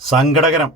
സങ്കടകരം.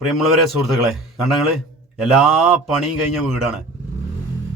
പ്രിയമുള്ളവരെ സുഹൃത്തുക്കളെ കണ്ടങ്ങൾ എല്ലാ പണിയും കഴിഞ്ഞ വീടാണ്.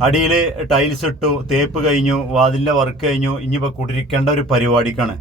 അടിയിൽ ടൈൽസ് ഇട്ടു തേപ്പ് കഴിഞ്ഞു വാതിലിന്റെ വർക്ക് കഴിഞ്ഞു ഇനിയിപ്പോൾ കുടിരിക്കേണ്ട ഒരു പരിപാടിക്കാണ്.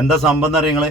എന്താ സംഭവം അറിയങ്ങൾ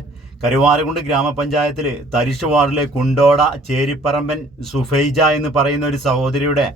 കരുവാരകുണ്ട് ഗ്രാമപഞ്ചായത്തിൽ തരിശ് വാർഡിലെ കുണ്ടോട ചേരിപ്പറമ്പൻ സുഫൈജ എന്ന് പറയുന്ന ഒരു സഹോദരിയുടെ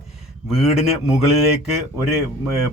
വീടിന് മുകളിലേക്ക് ഒരു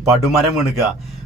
പടുമരം വീണുക.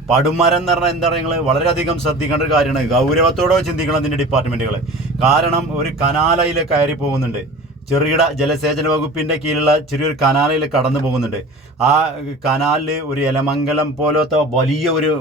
പടുമരം എന്ന് പറഞ്ഞാൽ എന്താ പറയുക നിങ്ങൾ വളരെയധികം ശ്രദ്ധിക്കേണ്ട ഒരു കാര്യമാണ്. ഗൗരവത്തോടെ ചിന്തിക്കണം അതിന്റെ ഡിപ്പാർട്ട്മെന്റുകൾ കാരണം ഒരു കനാലയിൽ കയറി പോകുന്നുണ്ട്. ചെറുകിട ജലസേചന വകുപ്പിന്റെ കീഴിലുള്ള ചെറിയൊരു കനാലിൽ കടന്നു പോകുന്നുണ്ട്. ആ കനാലിൽ ഒരു എലമംഗലം പോലത്തെ വലിയ ഒരു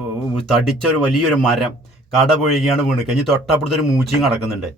തടിച്ച ഒരു വലിയൊരു മരം കടപൊഴുകിയാണ് വീണ് കഴിഞ്ഞ് തൊട്ടപ്പുറത്തൊരു മൂച്ചിയും കിടക്കുന്നുണ്ട്.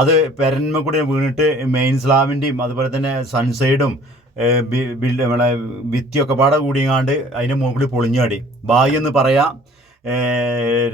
അത് പെരന്മ കൂടി വീണിട്ട് മെയിൻ സ്ലാബിന്റെയും അതുപോലെ തന്നെ സൺസൈഡും നമ്മളെ ഭിത്തിയൊക്കെ പാടെ കൂടിയങ്ങാണ്ട് അതിന്റെ മുകളിൽ പൊളിഞ്ഞാടി ബായി എന്ന് പറയാം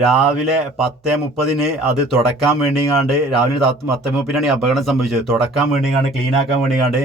രാവിലെ പത്ത് മുപ്പതിന് അത് തുടക്കാൻ വേണ്ടിങ്ങാണ്ട് രാവിലെ പത്ത് മുപ്പതിനാണ് ഈ അപകടം സംഭവിച്ചത്. തുടക്കാൻ വേണ്ടിങ്ങാണ്ട് ക്ലീനാക്കാൻ വേണ്ടിങ്ങാണ്ട്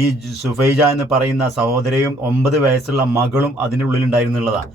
ഈ സുഫൈജ എന്ന് പറയുന്ന സഹോദരയും ഒമ്പത് വയസ്സുള്ള മകളും അതിന്റെ ഉള്ളിലുണ്ടായിരുന്നുള്ളതാണ്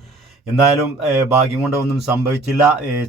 എന്തായാലും ഭാഗ്യം കൊണ്ടൊന്നും സംഭവിച്ചില്ല.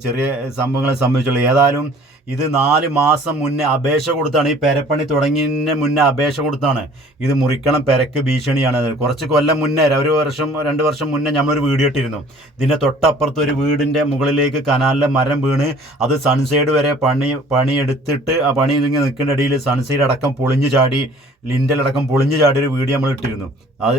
ചെറിയ സംഭവങ്ങളെ സംഭവിച്ചുള്ളൂ. ഏതായാലും ഇത് നാല് മാസം മുന്നേ അപേക്ഷ കൊടുത്താണ്. ഈ പെരപ്പണി തുടങ്ങിയതിന് മുന്നേ അപേക്ഷ കൊടുത്താണ്. ഇത് മുറിക്കണം പെരക്ക് ഭീഷണിയാണ്. കുറച്ച് കൊല്ലം മുന്നേ ഒരു വർഷം രണ്ട് വർഷം മുന്നേ നമ്മളൊരു വീഡിയോ ഇട്ടിരുന്നു. ഇതിന്റെ തൊട്ടപ്പുറത്ത് ഒരു വീടിന്റെ മുകളിലേക്ക് കനാലിലെ മരം വീണ് അത് സൺസൈഡ് വരെ പണി പണിയെടുത്തിട്ട് ആ പണി ഇങ്ങനെ നിൽക്കേണ്ട ഇടയിൽ സൺസൈഡ് അടക്കം പൊളിഞ്ഞു ചാടി ലിൻഡലടക്കം പൊളിഞ്ഞു ചാടി ഒരു വീഡിയോ നമ്മൾ ഇട്ടിരുന്നു. അത്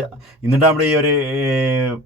എന്നിട്ട് നമ്മുടെ ഈ ഒരു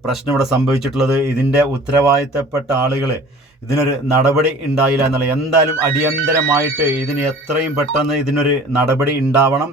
പ്രശ്നം ഇവിടെ സംഭവിച്ചിട്ടുള്ളത്. ഇതിന്റെ ഉത്തരവാദിത്തപ്പെട്ട ആളുകൾ ഇതിനൊരു നടപടി ഉണ്ടായില്ല എന്നുള്ള എന്തായാലും അടിയന്തരമായിട്ട് ഇതിന് എത്രയും പെട്ടെന്ന് ഇതിനൊരു നടപടി ഉണ്ടാവണം.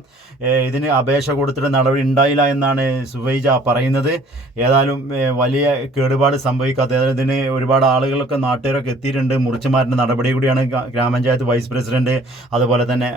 ഇതിന് അപേക്ഷ കൊടുത്തിട്ട് നടപടി ഉണ്ടായില്ല എന്നാണ് സുവൈജ പറയുന്നത്. ഏതായാലും വലിയ കേടുപാട് സംഭവിക്കാത്ത ഏതായാലും ഇതിന് ഒരുപാട് ആളുകളൊക്കെ നാട്ടുകാരൊക്കെ എത്തിയിട്ടുണ്ട്. മുറിച്ചുമാരുടെ നടപടി കൂടിയാണ് ഗ്രാ- ഗ്രാമപഞ്ചായത്ത് വൈസ് പ്രസിഡന്റ് അതുപോലെ തന്നെ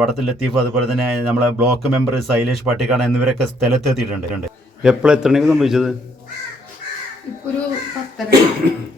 വടത്തിൽ ലത്തീഫ് അതുപോലെ തന്നെ നമ്മളെ ബ്ലോക്ക് മെമ്പർ ശൈലേഷ് പട്ടിക്കാട് എന്നിവരൊക്കെ സ്ഥലത്തെത്തിയിട്ടുണ്ട് എപ്പോഴെത്തണെങ്കിൽ സംഭവിച്ചത്?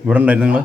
ഇവിടെ ഉണ്ടായിരുന്നു നിങ്ങൾ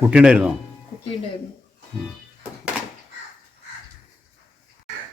കുട്ടി ഉണ്ടായിരുന്നോ കുട്ടി ഉണ്ടായിരുന്നു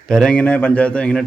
പെര എങ്ങനെ പഞ്ചായത്ത് എങ്ങനെ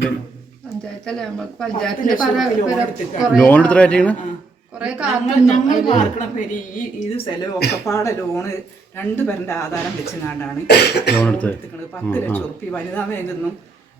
ലോൺ എടുത്തിട്ടാണ് ഞങ്ങൾ പേര് ഈ ഇത് സ്ഥലം ഒക്കെപ്പാടെ ലോണ് രണ്ട് പേരുടെ ആധാരം വെച്ചുകൊണ്ടാണ് ലോൺ പത്ത് ലക്ഷം ഉറുപ്പി വനിതാ ബാങ്കിൽ നിന്നും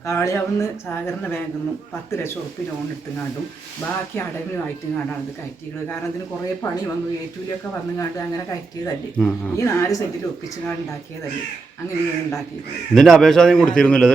കാളിയാവുന്ന സഹകരണ ബാങ്കിൽ നിന്നും പത്ത് ലക്ഷം ഉറപ്പ് ലോൺ എടുത്തുങ്ങാണ്ടും ബാക്കി അടവിനുമായിട്ട് കാണാണ് ഇത് കയറ്റിയത് കാരണം ഇതിന് കുറേ പണി വന്നു ഏറ്റുലിയൊക്കെ വന്നുകാണ്ട് അങ്ങനെ കയറ്റിയതല്ലേ? ഈ നാല് സെന്റിൽ ഒപ്പിച്ചു ഉണ്ടാക്കിയതല്ലേ? അങ്ങനെ ഇങ്ങനെ ഉണ്ടാക്കിയിട്ടുള്ളത് ഇതിന്റെ അപേക്ഷ കൊടുത്തിരുന്നില്ല?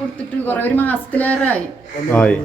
കൊടുത്തിട്ട് കൊറേ ഒരു മാസത്തിലേറായി ആയി.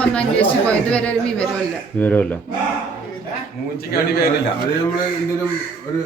വന്ന് അന്വേഷിച്ചു ഒരു വിവരമില്ല വിവരമില്ല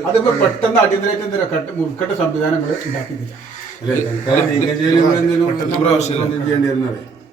അതിപ്പോ പെട്ടെന്ന് സംവിധാനങ്ങൾ ഉണ്ടാക്കിയിട്ടില്ല.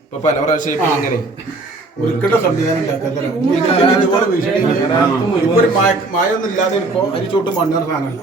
ഇപ്പൊ പല പ്രാവശ്യം ഇങ്ങനെ സംവിധാനം ഒരു ഇല്ലാതെ ഇപ്പോ അരിച്ചോട്ട് മണ്ണുന്ന സാധനമല്ല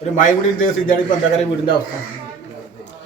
ഒരു മായ കൂടി ഇതേ സ്ഥിതിയാണ് ഇപ്പൊ എന്താ വീടിന്റെ അവസ്ഥ.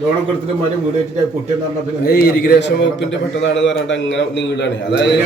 ലോണൊക്കെ കൊടുത്തിട്ട് മരം വീട് വെച്ചിട്ട് പൊട്ടിയെന്ന് പറഞ്ഞാൽ ഈ ഇരിഗ്രേഷൻ വകുപ്പിന്റെ പെട്ടതാണെന്ന് പറഞ്ഞിട്ട് അങ്ങനെ നീളാണ് അതായത്.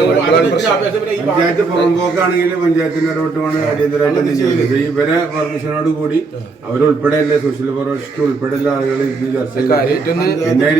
പഞ്ചായത്ത് പുറമ്പോക്കാണെങ്കിൽ പഞ്ചായത്തിന്റെ ഇടപെട്ടുമാണ് അടിയന്തരമായിട്ട് ചെയ്യുന്നത് ഇവരെ പെർമിഷനോട് കൂടി അവരുൾപ്പെടെയല്ലേ സോഷ്യൽ ഫോറസ്റ്റ് ഉൾപ്പെടെയുള്ള ആളുകൾ ഇന്ന് ചർച്ച ചെയ്ത് പിന്നെ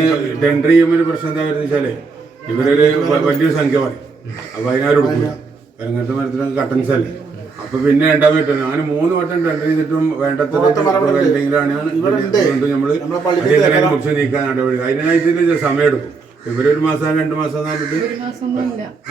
ടെൻഡർ ചെയ്യുമ്പോൾ ഒരു പ്രശ്നം എന്താ വരുന്നത് വെച്ചാൽ ഇവരൊരു വലിയൊരു സംഖ്യ പറയും. അപ്പൊ അതിനാരും കൊടുക്കില്ല അങ്ങനത്തെ മരത്തിന് കട്ടൻസ് അല്ലേ? അപ്പൊ പിന്നെ രണ്ടാം വീട്ടിൽ അങ്ങനെ മൂന്ന് വട്ടം ടെൻഡർ ചെയ്തിട്ടും വേണ്ടത്ര ഉണ്ടെങ്കിലാണ് നമ്മൾ മുറിച്ച് നീക്കാൻ നടപടി. അതിനായിട്ട് സമയം സമയമെടുക്കും. ഇവരൊരു മാസം രണ്ടു മാസം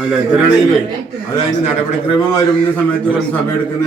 അല്ല എത്രയാണെങ്കിലും അതായത് നടപടിക്രമം വരുന്ന സമയത്ത് കുറച്ച് സമയം എടുക്കുന്ന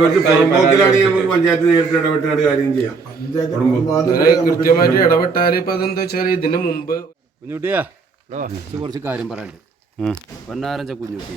കുറച്ച് പുറമ്പോക്കിലാണെങ്കിൽ നമുക്ക് പഞ്ചായത്ത് നേരിട്ട് ഇടപെട്ടാണ് കാര്യം ചെയ്യാം. കൃത്യമായിട്ട് ഇടപെട്ടാൽ ഇപ്പൊ അതെന്താ വെച്ചാൽ ഇതിന് മുമ്പ് കുഞ്ഞുട്ടിയാ കുറച്ച് കാര്യം പറയാനുണ്ട്. പൊന്നാരഞ്ച കുഞ്ഞുട്ടി.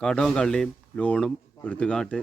കടവും കള്ളിയും ലോണും എടുത്തുകാട്ട്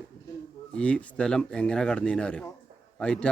ഈ സ്ഥലം എങ്ങനെ കടന്നതിനറിയും അയിറ്റ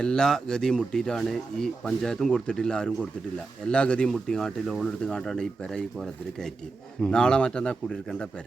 എല്ലാ ഗതിയും മുട്ടിയിട്ടാണ് ഈ പഞ്ചായത്തും കൊടുത്തിട്ടില്ല ആരും കൊടുത്തിട്ടില്ല. എല്ലാ ഗതിയും മുട്ടിങ്ങാട്ട് ലോൺ എടുത്തുകാട്ടാണ് ഈ പെര ഈ കോലത്തിൽ കയറ്റി. നാളെ മറ്റന്നാ കുടിയിരിക്കേണ്ട പെര.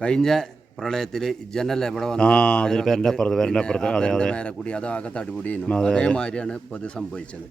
കഴിഞ്ഞ പ്രളയത്തിൽ ജനൽ എവിടെ വന്നു കൂടി അതെ ആകെ തടിപൊടിയായിരുന്നു അതേമാതിരിയാണ് ഇപ്പോൾ ഇത് സംഭവിച്ചത്.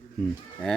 ഏ?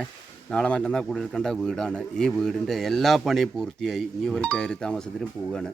നാളെ മറ്റന്നാൾ കുടിയിരിക്കേണ്ട വീടാണ്. ഈ വീടിന്റെ എല്ലാ പണിയും പൂർത്തിയായി. ഇനി ഒരു കയറി താമസത്തിനും പോവുകയാണ്.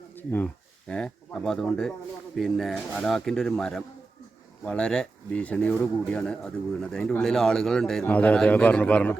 ഏഹ് അപ്പോൾ അതുകൊണ്ട് പിന്നെ അലാക്കിന്റെ ഒരു മരം. വളരെ ഭീഷണിയോട് കൂടിയാണ് അത് വീണത്. അതിന്റെ ഉള്ളിൽ ആളുകൾ ഉണ്ടായിരുന്നു.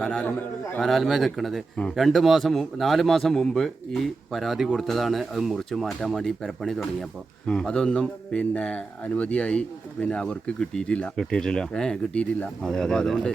കനാൽമേ നിൽക്കുന്നത് രണ്ട് മാസം നാല് മാസം മുമ്പ് ഈ പരാതി കൊടുത്തതാണ് അത് മുറിച്ച് മാറ്റാൻ വേണ്ടി പെരപ്പണി തുടങ്ങിയപ്പോൾ. അതൊന്നും പിന്നെ അനുമതിയായി പിന്നെ അവർക്ക് കിട്ടിയിട്ടില്ല. കിട്ടിയിട്ടില്ല. ഏഹ് കിട്ടിയിട്ടില്ല. അതെ അതെ അതുകൊണ്ട്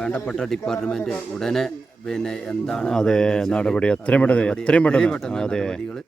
വേണ്ടപ്പെട്ട ഡിപ്പാർട്ട്മെന്റ് ഉടനെ പിന്നെ എന്താണ് അതെ നടപടി എത്രയും പെട്ടെന്ന് എത്രയും പെട്ടെന്ന് അതെ.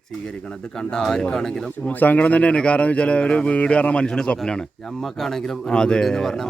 സ്വീകരിക്കണം. ഇത് കണ്ട ആർക്കാണെങ്കിലും സങ്കടം തന്നെയാണ് കാരണം വെച്ചാൽ ഒരു വീട് കാരണം മനുഷ്യന്റെ സ്വപ്നമാണ് ഞമ്മക്കാണെങ്കിലും ഒരു അതെ,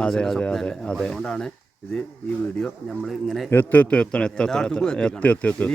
അതെ, അതെ, അതെ, അതെ. അതുകൊണ്ടാണ് ഇത് ഈ വീഡിയോ നമ്മൾ ഇങ്ങനെ എത്തും എത്തും എത്തണം എത്തും എത്തും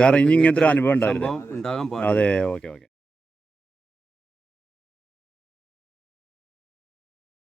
കാരണം ഇനി ഇങ്ങനത്തെ ഒരു അനുഭവം പാടില്ല. അതെ ഓക്കെ ഓക്കെ.